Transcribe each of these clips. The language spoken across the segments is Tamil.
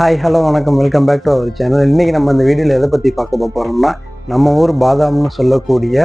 ஹாய் ஹலோ வணக்கம். Welcome back to our channel இன்றைக்கி நம்ம இந்த வீடியோவில் எதை பற்றி பார்க்க போகிறோம்னா நம்ம ஊர் பாதாம்னு சொல்லக்கூடிய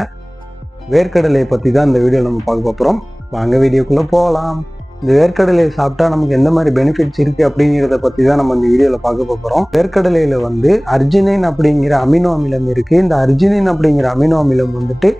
வேர்க்கடலையை பற்றி தான் இந்த வீடியோவில் நம்ம பார்க்க போகிறோம் வாங்க வீடியோக்குள்ளே போகலாம் இந்த வேர்க்கடலையை சாப்பிட்டா நமக்கு எந்த மாதிரி பெனிஃபிட்ஸ் இருக்குது அப்படிங்கிறத பற்றி தான் நம்ம இந்த வீடியோவில் பார்க்க போகிறோம் வேர்க்கடலையில் வந்து அர்ஜினைன் அப்படிங்கிற அமினோ அமிலம் இருக்குது இந்த அர்ஜினைன் அப்படிங்கிற அமினோ அமிலம் வந்துட்டு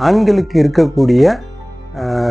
ஆண்களுக்கு இருக்கக்கூடிய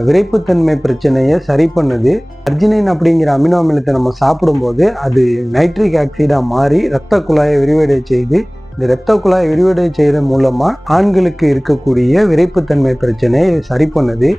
விரைப்புத்தன்மை பிரச்சனையை சரி பண்ணுது. அர்ஜினைன் அப்படிங்கிற அமினோ அமிலத்தை நம்ம சாப்பிடும்போது அது நைட்ரிக் ஆக்சைடாக மாறி இரத்த குழாயை விரிவடை செய்து இந்த இரத்த குழாயை விரிவடை செய்யறது மூலமாக ஆண்களுக்கு இருக்கக்கூடிய விரைப்புத்தன்மை பிரச்சனையை சரி பண்ணுது.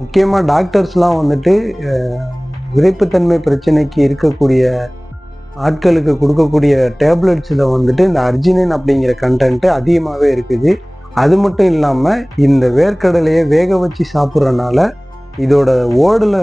முக்கியமாக டாக்டர்ஸ்லாம் வந்துட்டு விரைப்புத்தன்மை பிரச்சனைக்கு இருக்கக்கூடிய ஆட்களுக்கு கொடுக்கக்கூடிய டேப்லெட்ஸில் வந்துட்டு இந்த அர்ஜினைன் அப்படிங்கிற கண்டென்ட்டு அதிகமாகவே இருக்குது. அது மட்டும் இல்லாமல் இந்த வேர்க்கடலையை வேக வச்சு சாப்பிட்றனால இதோட ஓடில்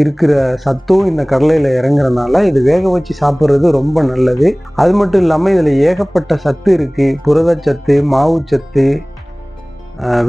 இருக்கிற சத்தும் இந்த கடலையில் இறங்குறனால இது வேக வச்சு சாப்பிட்றது ரொம்ப நல்லது. அது மட்டும் இல்லாமல் இதில் ஏகப்பட்ட சத்து இருக்குது புரதச்சத்து மாவுச்சத்து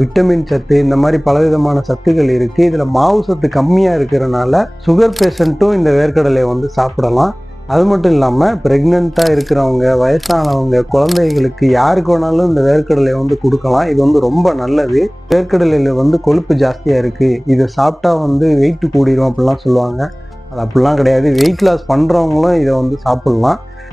விட்டமின் சத்து இந்த மாதிரி பலவிதமான சத்துக்கள் இருக்குது இதில் மாவு சத்து கம்மியாக இருக்கிறனால சுகர் பேஷண்ட்டும் இந்த வேர்க்கடலையை வந்து சாப்பிடலாம். அது மட்டும் இல்லாமல் ப்ரெக்னெண்ட்டாக இருக்கிறவங்க வயசானவங்க குழந்தைகளுக்கு யாருக்கு வேணாலும் இந்த வேர்க்கடலையை வந்து கொடுக்கலாம். இது வந்து ரொம்ப நல்லது. வேர்க்கடலையில் வந்து கொழுப்பு ஜாஸ்தியாக இருக்குது இதை சாப்பிட்டா வந்து வெயிட் கூடிரும் அப்படிலாம் சொல்லுவாங்க. அது அப்படிலாம் கிடையாது. வெயிட் லாஸ் பண்ணுறவங்களும் இதை வந்து சாப்பிட்லாம்.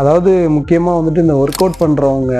அதாவது முக்கியமாக வந்துட்டு இந்த ஒர்க் அவுட் பண்ணுறவங்க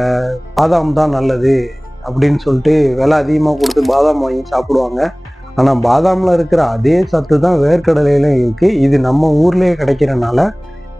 பாதாம் தான் நல்லது அப்படின்னு சொல்லிட்டு விலை அதிகமாக கொடுத்து பாதாம் வாங்கி சாப்பிடுவாங்க. ஆனால் பாதாமில் இருக்கிற அதே சத்து தான் வேர்க்கடலையிலும் இருக்குது இது நம்ம ஊர்லேயே கிடைக்கிறனால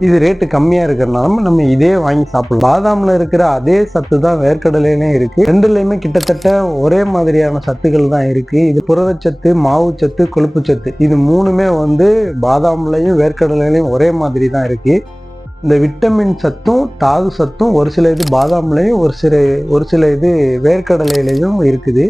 இது ரேட்டு கம்மியாக இருக்கிறனால நம்ம இதே வாங்கி சாப்பிடலாம். பாதாமில் இருக்கிற அதே சத்து தான் வேர்க்கடலையிலும் இருக்குது ரெண்டுலேயுமே கிட்டத்தட்ட ஒரே மாதிரியான சத்துக்கள் தான் இருக்குது இது புரதச்சத்து மாவுச்சத்து கொழுப்புச்சத்து. இது மூணுமே வந்து பாதாம்லையும் வேர்க்கடலையிலையும் ஒரே மாதிரி தான் இருக்குது இந்த விட்டமின் சத்தும் தாது சத்தும் ஒரு சில இது பாதாம்லையும் ஒரு சில ஒரு சில இது வேர்க்கடலையிலையும் இருக்குது.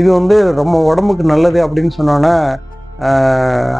இது வந்து ரொம்ப உடம்புக்கு நல்லது அப்படின்னு சொன்னோன்னா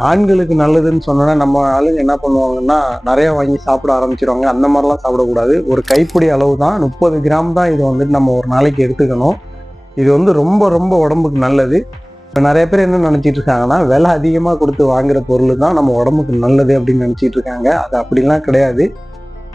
ஆண்களுக்கு நல்லதுன்னு சொன்னோன்னா நம்ம ஆளுங்க என்ன பண்ணுவாங்கன்னா நிறைய வாங்கி சாப்பிட ஆரம்பிச்சிருவாங்க. அந்த மாதிரிலாம் சாப்பிடக்கூடாது. ஒரு கைப்பிடி அளவு தான். முப்பது கிராம் தான் இது வந்துட்டு நம்ம ஒரு நாளைக்கு எடுத்துக்கணும். இது வந்து ரொம்ப ரொம்ப உடம்புக்கு நல்லது. இப்போ நிறைய பேர் என்ன நினச்சிட்டு இருக்காங்கன்னா விலை அதிகமாக கொடுத்து வாங்குற பொருள் தான் நம்ம உடம்புக்கு நல்லது அப்படின்னு நினச்சிட்டு இருக்காங்க. அது அப்படிலாம் கிடையாது.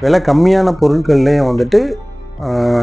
விலை கம்மியான பொருட்கள்லேயும் வந்துட்டு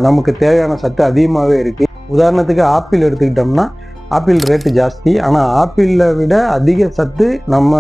நமக்கு தேவையான சத்து அதிகமாகவே இருக்குது உதாரணத்துக்கு ஆப்பிள் எடுத்துக்கிட்டோம்னா ஆப்பிள் ரேட்டு ஜாஸ்தி. ஆனால் ஆப்பிளை விட அதிக சத்து நம்ம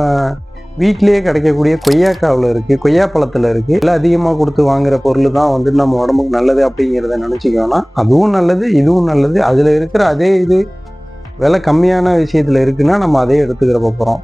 வீட்டிலேயே கிடைக்கக்கூடிய கொய்யாக்காவில் இருக்குது கொய்யாப்பழத்தில் இருக்குது எல்லாம் அதிகமாக கொடுத்து வாங்குற பொருள் தான் வந்துட்டு நம்ம உடம்புக்கு நல்லது அப்படிங்கிறத நினச்சிக்கோனா அதுவும் நல்லது இதுவும் நல்லது. அதில் இருக்கிற அதே இது விலை கம்மியான விஷயத்தில் இருக்குன்னா நம்ம அதே எடுத்துக்கிற போகிறோம்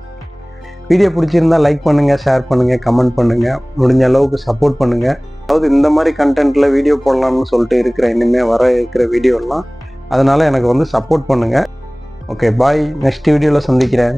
வீடியோ பிடிச்சிருந்தா லைக் பண்ணுங்கள் ஷேர் பண்ணுங்கள் கமெண்ட் பண்ணுங்கள் முடிஞ்ச அளவுக்கு சப்போர்ட் பண்ணுங்கள் அதாவது இந்த மாதிரி கண்டென்ட்டில் வீடியோ போடலாம்னு சொல்லிட்டு இருக்கிற இனிமேல் வர இருக்கிற வீடியோலாம் அதனால் எனக்கு வந்து சப்போர்ட் பண்ணுங்கள் ஓகே பாய் நெக்ஸ்ட் வீடியோவில் சந்திக்கிறேன்.